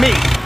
me.